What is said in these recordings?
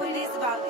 what it is about.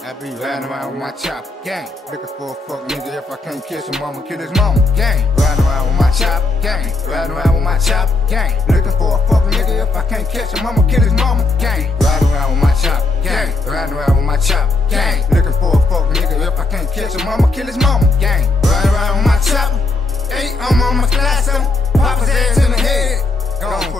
I be riding around with my chopper gang. Looking for a fuck nigga if I can't kiss him, I'ma kill his mama gang. Riding around with my chopper gang. Riding around with my chopper gang. Looking for a fuck nigga if I can't kiss him, I'ma kill his mama gang. Riding around with my chopper gang. Riding around with my chopper gang. Looking for a fuck nigga if I can't kiss him, I'ma kill his mama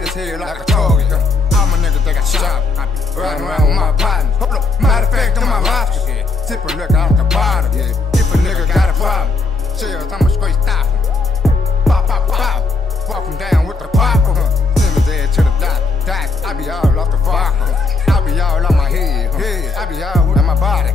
hit his head like a target. All my niggas think I shot. I be riding around with my partners. Hold up, matter of fact, on my roster. Yeah. Tipping liquor out the bottom. Yeah. If a nigga got a problem, shells, I'ma straight stop him. Pop, pop, pop. Walk him down with the popper. Send his ass to the dot. Dot. I be all off the vodka. I be all on my head. Head. I be all on my body.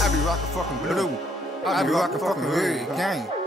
I be rockin' fucking blue. I be rockin' fucking red. Gang.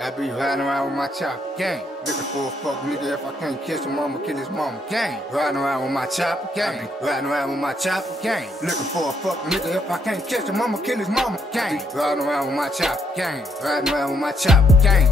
I be riding around with my chopper gang. Looking for a fuck nigga if I can't catch him, I'ma kill his mama gang. Riding around with my chopper gang. Riding around with my chopper gang. Looking for a fuck nigga if I can't catch him, I'ma kill his mama gang. Riding around with my chopper gang. Riding around with my chopper gang.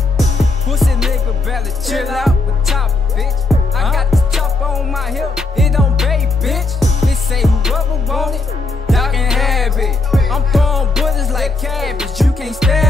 Pussy nigga better chill out with top, bitch. I got this chop on my hip, it don't pay, bitch. They say whoever want it, y'all can have it. I'm throwing bullets like cabbage, you can't stab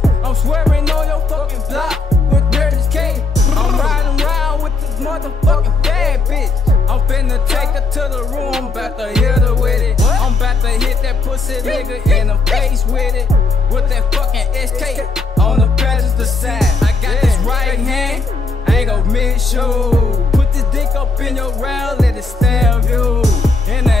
your fucking block with Curtis K. I'm riding around with this motherfucking bad bitch. I'm finna take her to the room, about to hit her with it. I'm about to hit that pussy nigga in the face with it. With that fucking SK on the passenger side. I got this right hand, I ain't gon' miss you. Put this dick up in your round, let it stab you. In the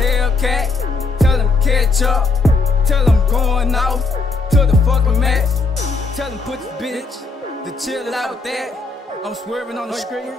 Hellcat, tell them catch up. Tell them going off to the fucking match. Tell them put this bitch to chill out with that. I'm swerving on the screen.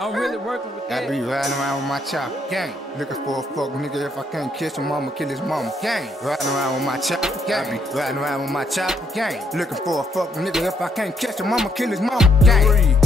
I'm really working with I be riding around with my chopper gang. Looking for a fuck nigga if I can't kiss him, I'ma kill his mama gang. Riding around with my chopper gang. I be riding around with my chopper gang. Looking for a fuck nigga if I can't catch him, I'ma kill his mama gang.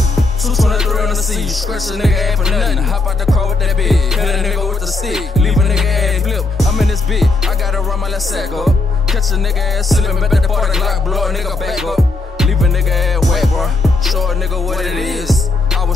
Two twenty three on the seat, scratch a nigga ass for nothing. Hop out the car with that bitch, hit a nigga with the stick, leave a nigga ass flip. I'm in this bitch, I gotta run my left sack up. Catch a nigga ass slipping, bet that party Glock,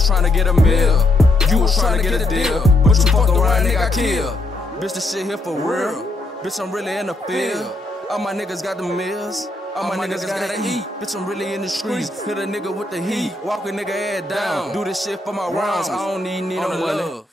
was trying to get a meal, you was trying to get a deal, but you fuck around, nigga, I kill. Bitch, this shit here for real. Bitch, I'm really in the field. All my niggas got the meals. All my, niggas, gotta, eat. Bitch, I'm really in the streets. Hit a nigga with the heat. Walk a nigga head down. Do this shit for my rounds. I don't need, need no money.